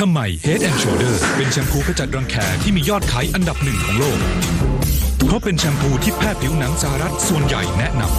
ทำไม Head and Shoulder เป็นแชมพูขจัดรังแคที่มียอดขายอันดับหนึ่งของโลก เพราะเป็นแชมพูที่แพทย์ผิวหนังสหรัฐส่วนใหญ่แนะนำ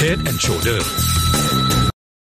Head and Shoulder